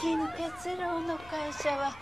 近論郎の会社は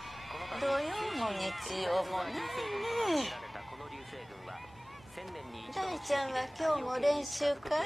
土曜も日曜もないね大ちゃんは今日も練習かい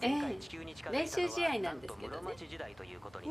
ええ練習試合なんですけどね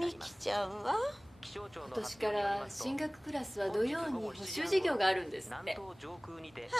美樹ちゃんは今年から進学クラスは土曜に補習授業があるんですってあ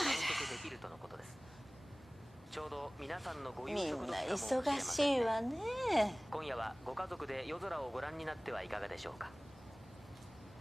ちょうど皆さんのご夕食みんな忙しいわね。今夜はご家族で夜空をご覧になってはいかがでしょうか。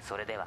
それでは。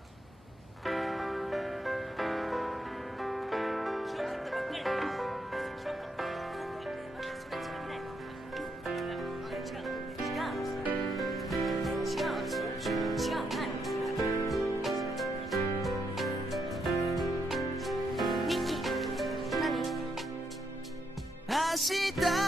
necesitas.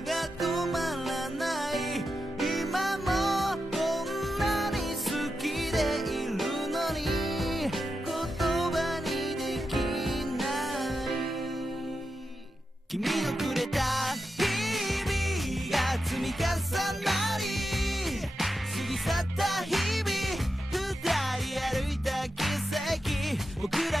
could I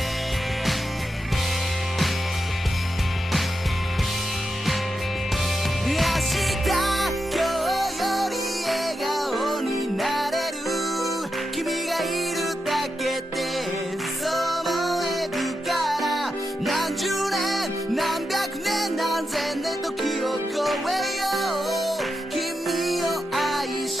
君を愛し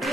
て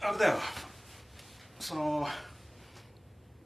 あれだよ。その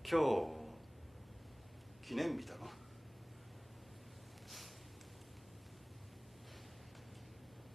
今日記念日だろ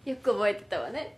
よく覚えてたわね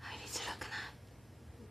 入りづらくない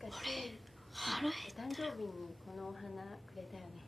俺腹減った誕生日にこのお花くれたよね。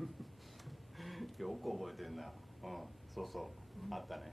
よく覚えてんな。うんそうそう。あったね